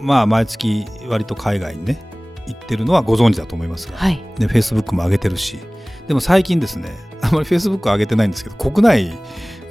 まあ毎月割と海外にね行ってるのはご存知だと思いますが、はい。でフェイスブックも上げてるしでも最近ですねあまりフェイスブック上げてないんですけど国内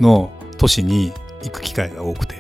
の都市に行く機会が多くて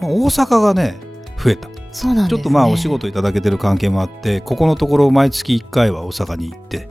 まあ大阪がね増えた。そうなんね、ちょっとまあお仕事いただけてる関係もあってここのところ毎月1回は大阪に行って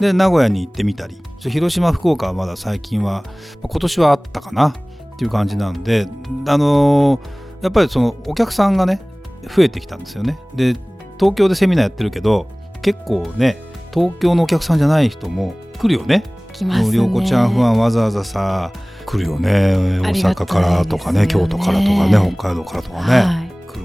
で名古屋に行ってみたり広島福岡はまだ最近はまあ今年はあったかなっていう感じなんであのーやっぱりそのお客さんがね増えてきたんですよね。で東京でセミナーやってるけど結構ね東京のお客さんじゃない人も来るよね。来ますね。涼子ちゃんファンわざわざさ来るよね。大阪からとかねね京都からとかね北海道からとかね、はい。来る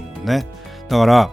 もんね。だから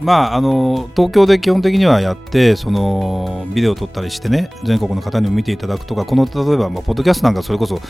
まああの東京で基本的にはやってそのビデオを撮ったりしてね全国の方にも見ていただくとかこの例えばまあポッドキャストなんかそれこそ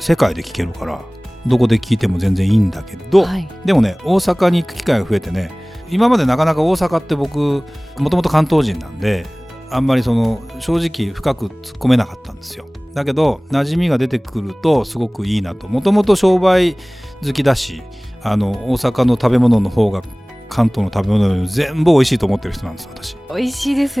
世界で聞けるからどこで聞いても全然いいんだけど、はい。でもね大阪に行く機会が増えてね今までなかなか大阪って僕もともと関東人なんであんまりその正直深く突っ込めなかったんですよ。だけど馴染みが出てくるとすごくいいなと。もともと商売好きだしあの大阪の食べ物の方が関東の食べ物全部美味しいと思ってる人なんです私。美味しいです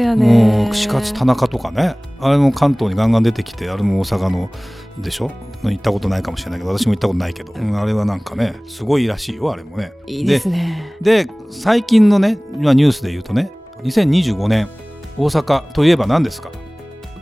よね。もう串カツ田中とかね。あれも関東にガンガン出てきてあれも大阪のでしょ？行ったことないかもしれないけど私も行ったことないけど、うん。あれはなんかねすごいらしいよあれもね。いいですね。で最近のね今ニュースで言うとね2025年大阪といえば何ですか？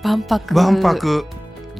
万博。万博。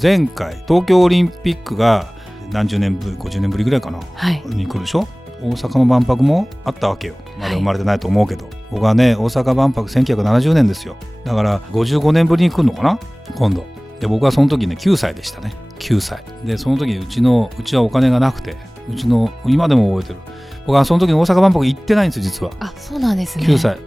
前回東京オリンピックが何十年ぶり50年ぶりぐらいかな？はい。に来るでしょ？大阪の万博もあったわけよ。まだ生まれてないと思うけど、僕はね大阪万博1970年ですよ。だから55年ぶりに来るのかな？今度。で僕はその時ね9歳でしたね。9歳。でその時うちのうちはお金がなくてうちの今でも覚えてる。僕はその時に大阪万博行ってないんですよ実は。あそうなんですね。9歳。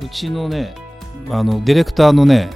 うちのねあのディレクターのね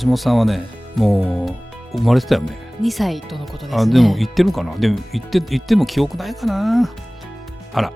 橋本さんはねもう生まれてたよね。2歳とのことですね。あでも行ってるかな？でも行って行っても記憶ないかな。あら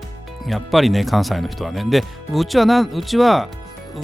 やっぱりね関西の人はね。でうちはなうちは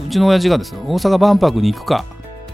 うちの親父がですね大阪万博に行くか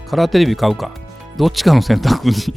カラーテレビ買うかどっちかの選択に。そ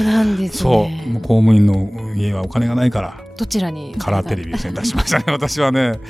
うなんですそう。ねもう公務員の家はお金がないからどちらに？カラーテレビを選択しましたね 私はね。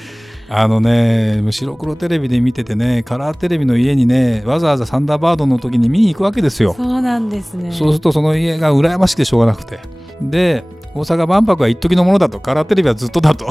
あのね白黒テレビで見ててねカラーテレビの家にねわざわざサンダーバードの時に見に行くわけですよ。そうなんですね。そうするとその家が羨ましくてしょうがなくて。で大阪万博は一時のものだと。カラーテレビはずっとだと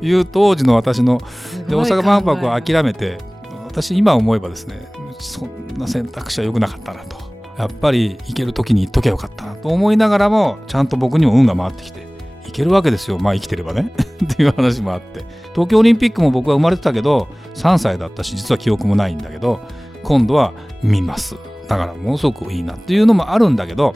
いう当時の私ので大阪万博を諦めて私今思えばですねそんな選択肢は良くなかったなと。やっぱり行ける時に行っときゃよかったなと思いながらもちゃんと僕にも運が回ってきて行けるわけですよ。まあ生きてればね。っていう話もあって。東京オリンピックも僕は生まれてたけど3歳だったし実は記憶もないんだけど今度は見ます。だからものすごくいいなっていうのもあるんだけど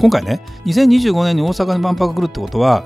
今回ね2025年に大阪に万博来るってことは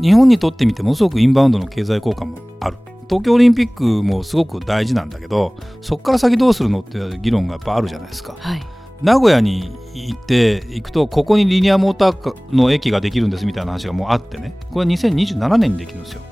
日本にとってみてものすごくインバウンドの経済効果もある。東京オリンピックもすごく大事なんだけどそこから先どうするのっていう議論がやっぱあるじゃないですか。はい。名古屋に行って行くとここにリニアモーターの駅ができるんですみたいな話がもうあってね。これは2027年にできるんですよ。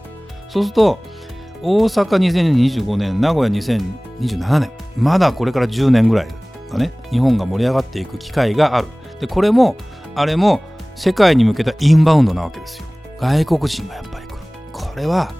そうすると大阪2025年名古屋2027年まだこれから10年ぐらいがね日本が盛り上がっていく機会がある。でこれもあれも世界に向けたインバウンドなわけですよ外国人がやっぱり来る。これは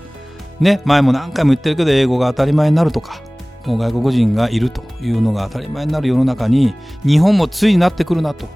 ね前も何回も言ってるけど英語が当たり前になるとかもう外国人がいるというのが当たり前になる世の中に日本もついになってくるなと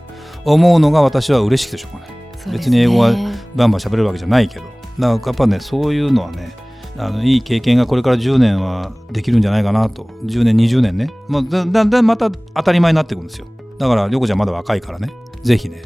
思うのが私は嬉しくてしょうがない。ね。別に英語はバンバン喋れるわけじゃないけど。だからやっぱねそういうのはねあのいい経験がこれから10年はできるんじゃないかなと。10年20年ね、まあ、だだんだんまた当たり前になってくるんですよ。だから涼子ちゃんまだ若いからね。ぜひね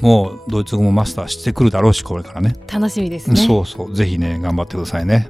もうドイツ語もマスターしてくるだろうしこれからね。楽しみですね。そうそうぜひね頑張ってくださいね。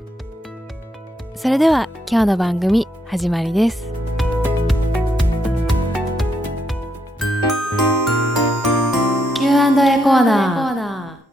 それでは今日の番組始まりです。Q&A コーナ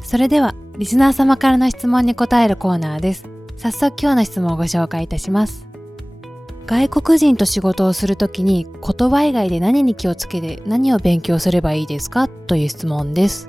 ー。それではリスナー様からの質問に答えるコーナーです。早速今日の質問をご紹介いたします外国人と仕事をするときに言葉以外で何に気をつけて何を勉強すればいいですか？という質問です。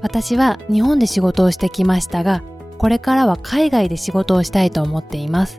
私は日本で仕事をしてきましたがこれからは海外で仕事をしたいと思っています。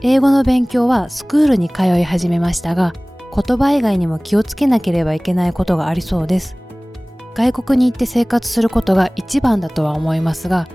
英語の勉強はスクールに通い始めましたが言葉以外にも気をつけなければいけないことがありそうです。外国に行って生活することが一番だとは思いますが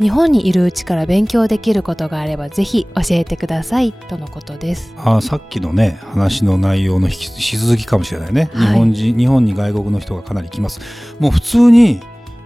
日本にいるうちから勉強できることがあればぜひ教えてください。とのことです。あさっきのね話の内容の引き続きかもしれないね、はい。日本人日本に外国の人がかなり来ます。もう普通に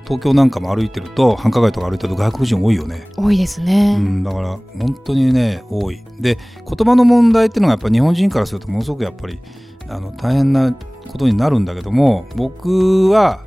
東京なんかも歩いてると繁華街とか歩いてると外国人多いよね、多いですね、うん、だから本当にね多い。で言葉の問題っていうのがやっぱ日本人からするとものすごくやっぱりあの大変なことになるんだけども僕は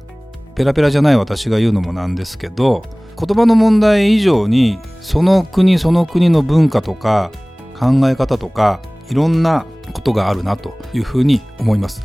ペラペラじゃない私が言うのもなんですけど言葉の問題以上にその国その国の文化とか考え方とかいろんなことがあるなというふうに思います。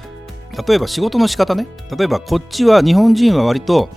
例えば仕事の仕方ね。例えばこっちは日本人は割と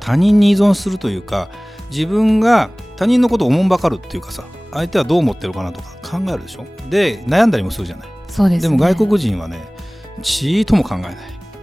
他人に依存するというか自分が他人のことをおもんばかるっていうかさ相手はどう思ってるかなとか考えるでしょ。で悩んだりもするじゃない。そうですね。でも外国人はねちーとも考えない。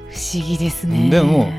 不思議ですね。でも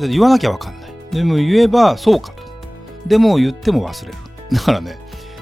で言わなきゃ分かんない。でも言えばそうかとでも言っても忘れる。だからね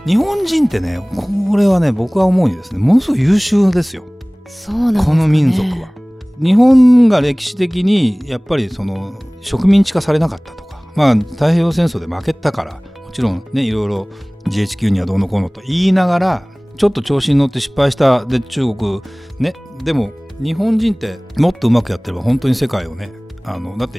日本人ってねこれはね僕は思うにですねものすごい優秀ですよ。そうなんね。この民族は。日本が歴史的にやっぱりその植民地化されなかったとかまあ太平洋戦争で負けたからもちろんねいろいろ GHQ にはどうのこうのと言いながらちょっと調子に乗って失敗したで中国ねでも日本人ってもっとうまくやってれば本当に世界をねあのだって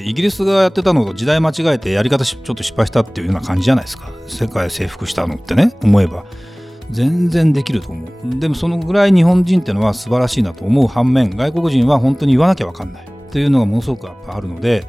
イギリスがやってたのと時代間違えてやり方ちょっと失敗したっていうような感じじゃないですか。世界征服したのってね思えば。全然できると思う。でもそのぐらい日本人っていうのは素晴らしいなと思う反面外国人は本当に言わなきゃ分かんない。というのがものすごくやっぱあるので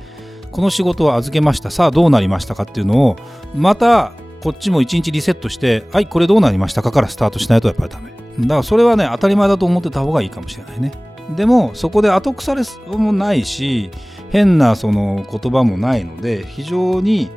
この仕事を預けました。さあどうなりましたかっていうのをまたこっちも一日リセットしてはいこれどうなりましたかからスタートしないとやっぱりダメ。だからそれはね当たり前だと思ってた方がいいかもしれないね。でもそこで後腐れもないし変なその言葉もないので非常に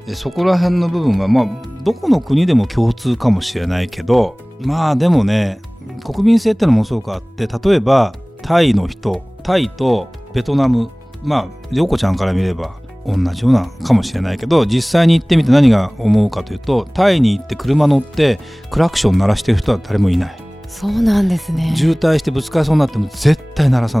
えそこら辺の部分はまあどこの国でも共通かもしれないけどまあでもね国民性ってのもすごくあって例えばタイの人タイとベトナムまあ涼子ちゃんから見れば同じようなかもしれないけど実際に行ってみて何が思うかというとタイに行って車乗ってクラクション鳴らしてる人は誰もいない。そうなんですね。渋滞してぶつかりそうになっても絶対鳴らさ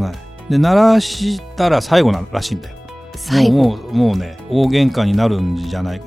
ないで鳴らしたら最後ならしいんだよ。もうもうね大喧嘩になるんじゃない。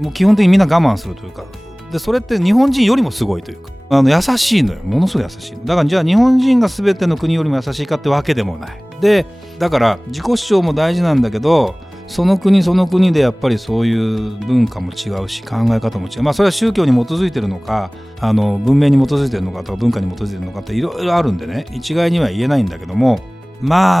もう基本的にみんな我慢するというか。でそれって日本人よりもすごいというか。あの優しいのよ。ものすごい優しいの。だからじゃあ日本人が全ての国よりも優しいかってわけでもない。でだから自己主張も大事なんだけどその国その国でやっぱりそういう文化も違うし考え方も違う。まあそれは宗教に基づいてるのかあの文明に基づいてるのかとか文化に基づいてるのかっていろいろあるんでね。一概には言えないんだけどもま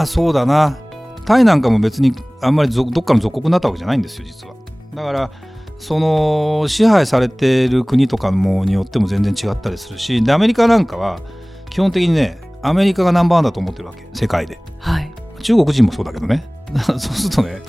あそうだな。タイなんかも別にあんまりぞどっかの属国になったわけじゃないんですよ実は。だからその支配されてる国とかもによっても全然違ったりするしでアメリカなんかは基本的にねアメリカがナンバーワンだと思ってるわけ世界で。はい。中国人もそうだけどね。そうするとね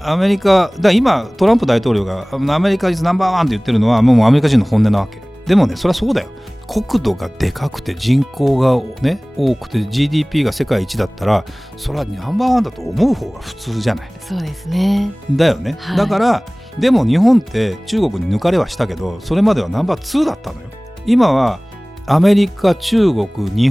アメリカだ今トランプ大統領がアメリカイズナンバーワンって言ってるのはもうアメリカ人の本音なわけでもねそれはそうだよ。国土がでかくて人口がね多くて GDP が世界一だったらそれはナンバーワンだと思う方が普通じゃない？そうですね。だよね、はい。だからでも日本って中国に抜かれはしたけどそれまではナンバー2だったのよ。今はアメリカ中国日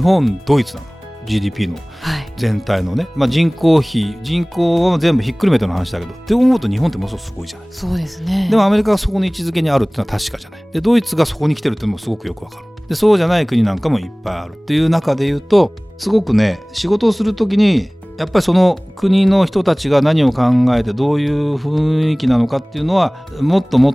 本ドイツなの GDP のはい。全体のね、まあ、人口比人口を全部ひっくるめての話だけどって思うと日本ってものすごくすごいじゃない。そうですね。でもアメリカがそこの位置づけにあるっていうのは確かじゃない。でドイツがそこに来てるっていうのもすごくよくわかる。でそうじゃない国なんかもいっぱいある。っていう中で言うとすごくね仕事をする時にやっぱりその国の人たちが何を考えてどういう雰囲気なのかっていうのはもっともっ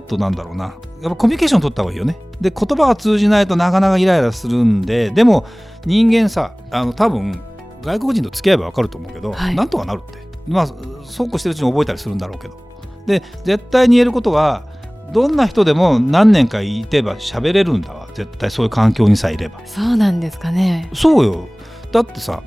となんだろうな。やっぱコミュニケーション取った方がいいよね。で言葉が通じないとなかなかイライラするんででも人間さあの多分外国人と付き合えば分かると思うけど、はい。なんとかなるって。まあそうこうしてるうちに覚えたりするんだろうけど。で絶対に言えることはどんな人でも何年かいてば喋れるんだわ。絶対そういう環境にさえいれば。そうなんですかね。そうよ。だってさ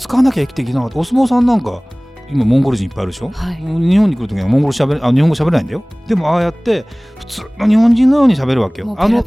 使わなきゃ生きていけなかった。お相撲さんなんか今モンゴル人いっぱいいるでしょ、はい。日本に来る時にはモンゴルしゃべれあ日本語しゃべれないんだよ。でもああやって普通の日本人のようにしゃべるわけよ。あの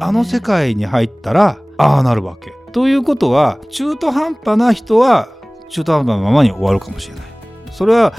あの世界に入ったらああなるわけ。ということは中途半端な人は中途半端なままに終わるかもしれない。それは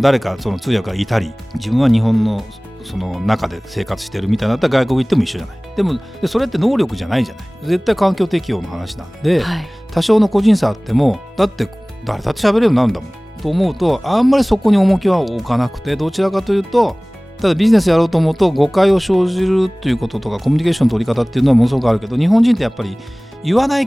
誰かその通訳がいたり自分は日本のその中で生活してるみたいになったら外国行っても一緒じゃないでもでそれって能力じゃないじゃない絶対環境適応の話なんで、はい多少の個人差あってもだって誰だって喋れるようになるんだもんと思うとあんまりそこに重きは置かなくてどちらかというとただビジネスやろうと思うと誤解を生じるということとかコミュニケーションの取り方っていうのはものすごくあるけど日本人ってやっぱり言わない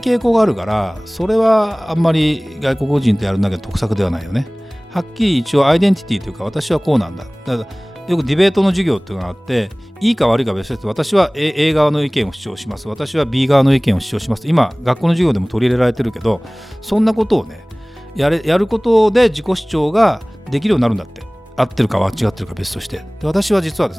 傾向があるからそれはあんまり外国人とやるだけ得策ではないよね。はっきり一応アイデンティティというか私はこうなんだ。だからよくディベートの授業っていうのがあっていいか悪いか別として私は A, A 側の意見を主張します。私は B 側の意見を主張します。今学校の授業でも取り入れられてるけどそんなことをねやれやることで自己主張ができるようになるんだって。合ってるか間違ってるか別として。で私は実はです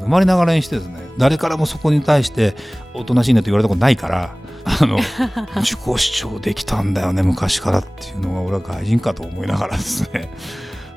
ね生まれながらにしてですね誰からもそこに対しておとなしいねと言われたことないからあの 自己主張できたんだよね昔からっていうのは俺は外人かと思いながらですね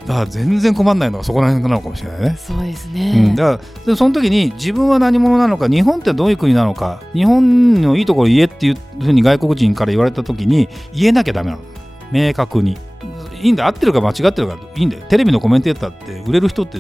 だから全然困んないのはそこら辺なのかもしれないね。そうですうん、ね、だからでその時に自分は何者なのか日本ってどういう国なのか日本のいいところ言えっていうふうに外国人から言われた時に言えなきゃダメなの。明確に。いいんだ合ってるか間違ってるか。いいんだよ。テレビのコメンテーターって売れる人って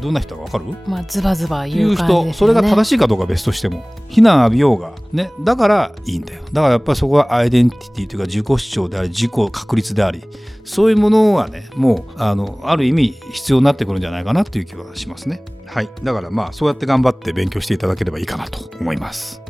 どんな人か分かる？まあズバズバ言いう人それが正しいかどうかは別としても非難浴びようがねだからいいんだよ。だからやっぱりそこはアイデンティティというか自己主張であり自己確立でありそういうものはねもうあのある意味必要になってくるんじゃないかなという気はしますね。はい。だからまあそうやって頑張って勉強していただければいいかなと思います。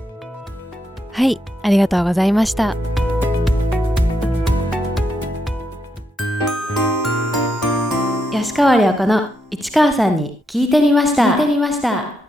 はい。ありがとうございました川良子の市川さんに聞いてみました。聞いてみました。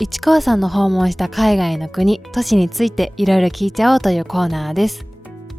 市川さんの訪問した海外の国都市についていろいろ聞いちゃおうというコーナーです、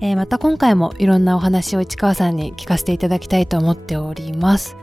えーまた今回もいろんなお話を市川さんに聞かせていただきたいと思っております、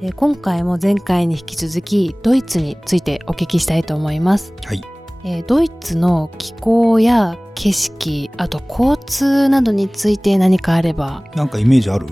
えー今回も前回に引き続きドイツについてお聞きしたいと思います。はい。えードイツの気候や景色あと交通などについて何かあれば。なんかイメージある？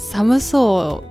寒そ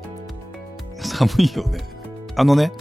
寒いよね。あのね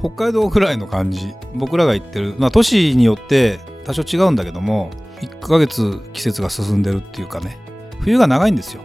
北海道ぐらいの感じ。僕らが行ってる、まあ、都市によって多少違うんだけども1ヶ月季節が進んでるっていうかね。冬が長いんですよ。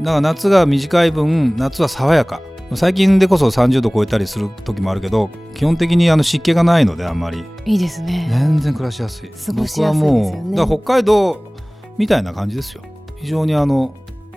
だから夏が短い分夏は爽やか。最近でこそ30度超えたりする時もあるけど基本的にあの湿気がないのであんまり。ういいですね。全然暮らしやすい。過ごしやすいですよね。僕はもうだ北海道みたいな感じですよ。非常にあの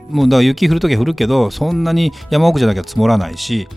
もうだから雪降る時は降るけどそんなに山奥じゃなきゃ積もらないし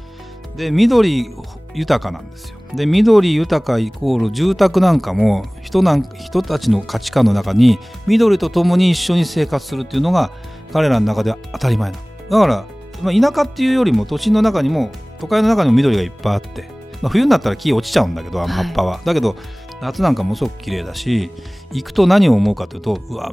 で緑豊かなんですよ。で緑豊かイコール住宅なんかも人なん人たちの価値観の中に緑と共に一緒に生活するっていうのが彼らの中では当たり前なの。だから、まあ、田舎っていうよりも都心の中にも都会の中にも緑がいっぱいあって、まあ、冬になったら木落ちちゃうんだけどあの葉っぱは、だけど夏なんかもすごく綺麗だし行くと何を思うかというとうわ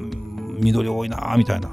緑多いなみたいな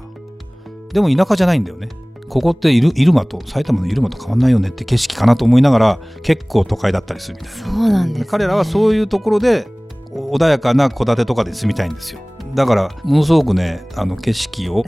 でも田舎じゃないんだよね。ここって入入間と埼玉の入間と変わんないよねって景色かなと思いながら結構都会だったりするみたいな。そうなんです、ね、彼らはそういうところでお穏やかな戸建てとかで住みたいんですよ。だからものすごくねあの景色をっ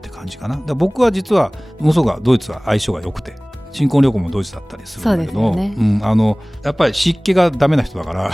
て感じかな。だ僕は実はものすごくドイツは相性が良くて新婚旅行もドイツだったりするんだけどそうん、あのやっぱり湿気がダメな人だから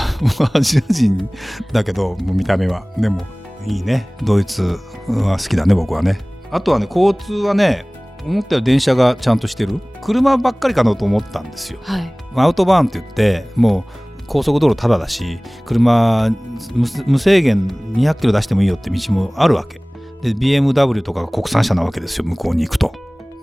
アジア人だけどもう見た目は。でもいいね。ドイツは好きだね僕はね。あとはね交通はね思ったより電車がちゃんとしてる。車ばっかりかなと思ったんですよ。はい。アウトバーンって言ってもう高速道路ただだし車無無制限200キロ出してもいいよって道もあるわけ。で BMW とかが国産車なわけですよ。向こうに行くと。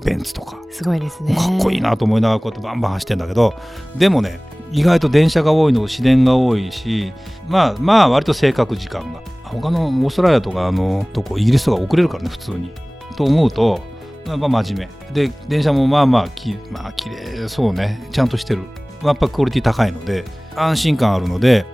ベンツとか。すごいですね。かっこいいなと思いながらこうやってバンバン走ってんだけど。でもね意外と電車が多いの市電が多いしまあまあ割と正確時間が他のオーストラリアとかあのとこイギリスとか遅れるからね普通に。と思うとやっぱ真面目。で電車もまあまあきまあ綺麗そうね。ちゃんとしてる。やっぱクオリティ高いので安心感あるので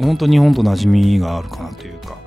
本当日本と馴染みがあるかなというか。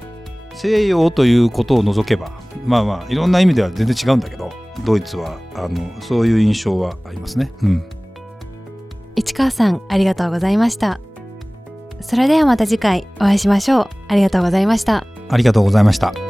西洋ということを除けばまあまあいろんな意味では全然違うんだけどドイツはあのそういう印象はありますね。うん、市川さんありがとうございました。それではまた次回お会いしましょうありがとうございましたありがとうございました。